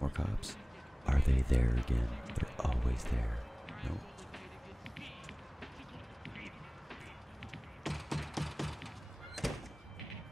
More cops. Are they there again? They're always there. Nope.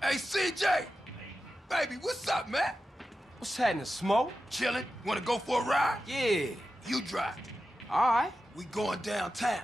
Hey, CJ! Baby, what's up, man? What's happening, Smoke? Chillin'? Wanna go for a ride? Yeah. You drive. All right. We going downtown.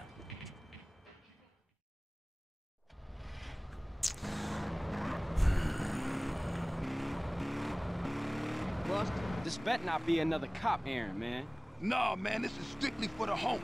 Buster, this bet not be another cop errand, man. Nah, man, this is strictly for the home.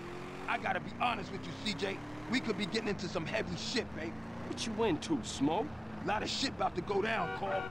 I gotta be honest with you, CJ. We could be getting into some heavy shit, babe. What you into, Smoke? A lot of shit about to go down, Carl.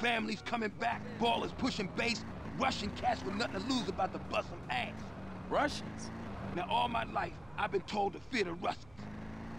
Families coming back, Ballas pushing base, Russian cats with nothing to lose about to bust some ass. Russians? Now, all my life, I've been told to fear the Russians.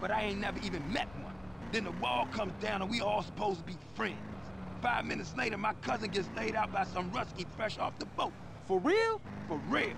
But I ain't never even met one. Then the wall comes down and we all supposed to be friends. Five minutes later, my cousin gets laid out by some Rusky fresh off the boat. For real? For real.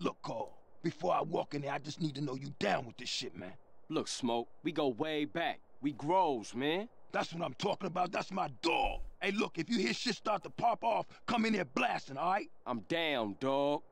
Look, Carl, before I walk in there, I just need to know you down with this shit, man. Look, Smoke, we go way back. We grows, man. That's what I'm talking about. That's my dog. Hey, look, if you hear shit start to pop off, come in here blasting, all right? I'm down, dog.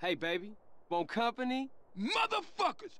Hey, baby. Want company? Motherfuckers!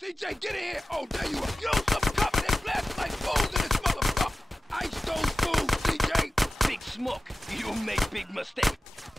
CJ, get in here! Oh, there you are. Yo, some. They blast like fools in this motherfucker. Ice those fools, CJ. Big smoke. You make big mistake.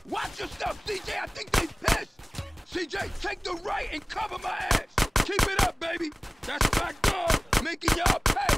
Watch yourself, CJ. I think they pissed. CJ, take the right and cover my ass. Keep it up, baby. That's my dog making y'all pay.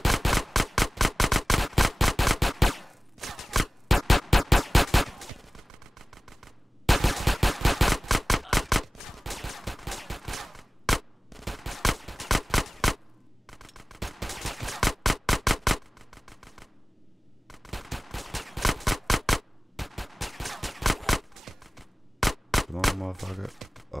Come on, motherfucker. Oh,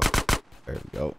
there we go.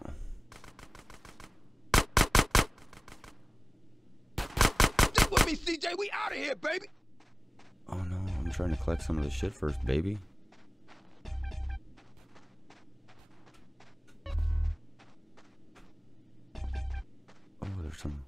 Stick with me, CJ. We out of here, baby. Oh no, I'm trying to collect some of the shit first, baby. Oh, there's some.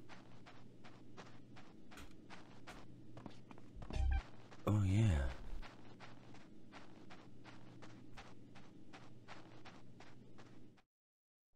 Oh yeah.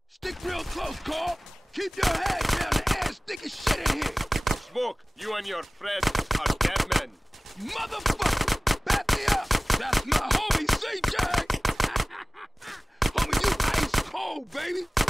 Stick real close, Carl. Keep your head down. The air's thick as shit in here. Smoke, you and your friends are dead men. Motherfucker! Back me up! That's my homie, CJ! homie, you ice cold, baby!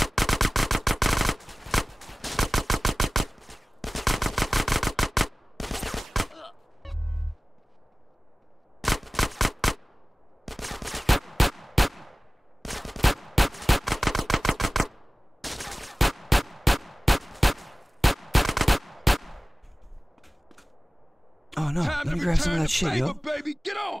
Oh no, Time let me grab some of that shit, favor, yo. baby! Get on!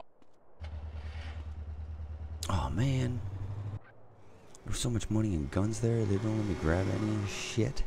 Oh man. There's so much money and guns there, they don't let me grab any shit.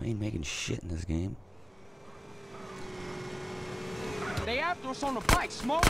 I ain't making shit in this game. They after us on the bike, Smoke.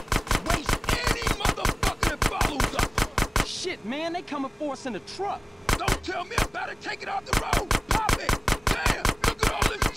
Waste any motherfucker that follows up. Shit, man, they coming for us in the truck. Don't tell me about it! Take it off the road! Pop it! Damn! Look at all this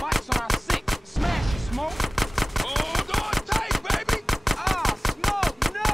bikes on our six. Smash it, Smoke. Hold on tight, baby! Ah, Smoke, no!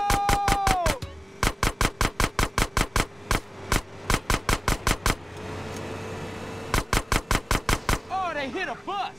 Oh, they hit a bus.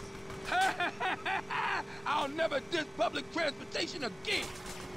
I'll never diss public transportation again.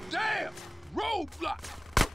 Damn! Roadblock!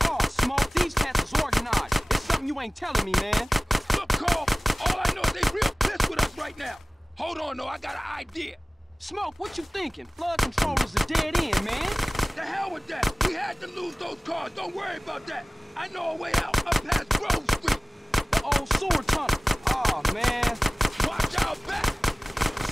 Oh, Smoke, these cats is organized. It's something you ain't telling me, man. Look, Carl, all I know is they real pissed with us right now. Hold on, though, I got an idea. Smoke, what you thinking? Flood control is a dead end, man. The hell with that. We had to lose those cars. Don't worry about that. I know a way out up past Grove Street. The old sewer tunnel. Oh, man. Watch out back.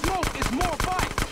Smoke is more bikes.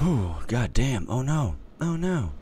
Whew, god damn. Oh no. Oh no.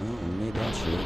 Oh, we made that shit.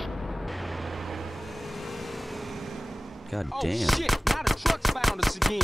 God Oh damn. shit, now the truck's found us again.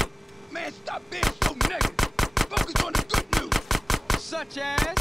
Man, stop being so negative. Focus on the good news. Such as?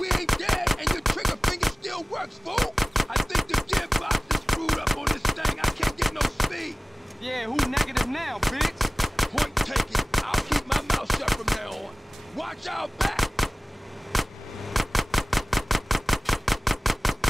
We ain't dead, and your trigger finger still works, fool. I think the gearbox is screwed up on this thing. I can't get no speed. Yeah, who negative now, bitch? Point taken. I'll keep my mouth shut from now on. Watch out back.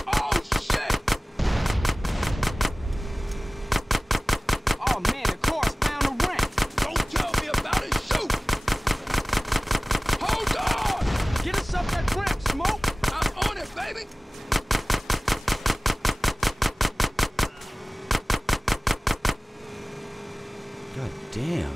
Oh, shit. Oh man, the car's found a ramp. Don't tell me about it. Shoot. Hold on. Get us up that ramp, Smoke. I'm on it, baby. God damn.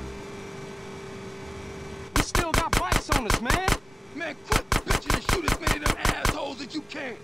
We still got bikes on us, man. Man, quit bitching and shoot as many of them assholes as you can.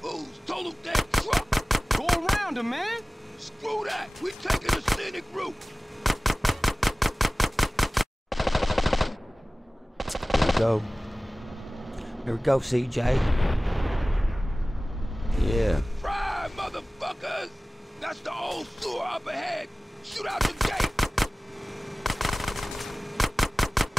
Fools, total dead truck. Go around him, man. Screw that. We're taking the scenic route. Here we go. Here we go, CJ. Yeah. Fry, motherfuckers! That's the old sewer up ahead. Shoot out the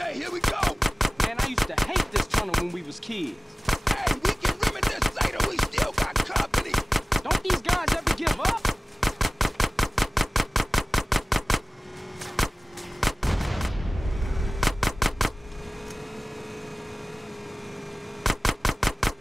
one, CJ. Here we go. Man, I used to hate this tunnel when we was kids. Hey, we can reminisce later. We still got company. Don't these guys ever give up?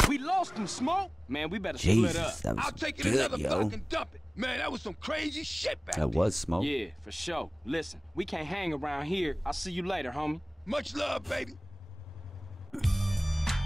We lost him, Smoke. Man, we better split up. That was I'll take it another yo. block and dump it. Man, that was some crazy shit back That there. was smoke. Yeah, for sure. Listen, we can't hang around here. I'll see you later, homie. Much love, baby.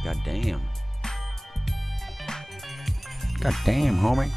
God damn. God damn, homie.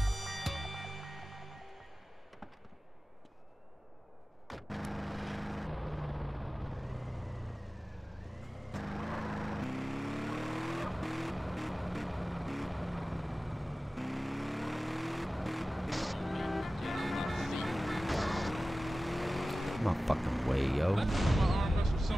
My fucking way, yo. I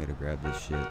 gotta grab this shit.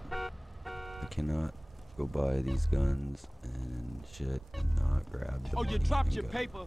I cannot go buy these guns and shit and not grab the Oh, you dropped your go. paper.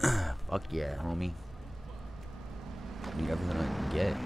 Fuck yeah, homie. I need everything I can get.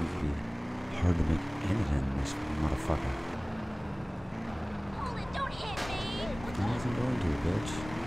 It's gonna be hard to make anything in this motherfucker. Hold it, don't hit me! I wasn't going to, bitch.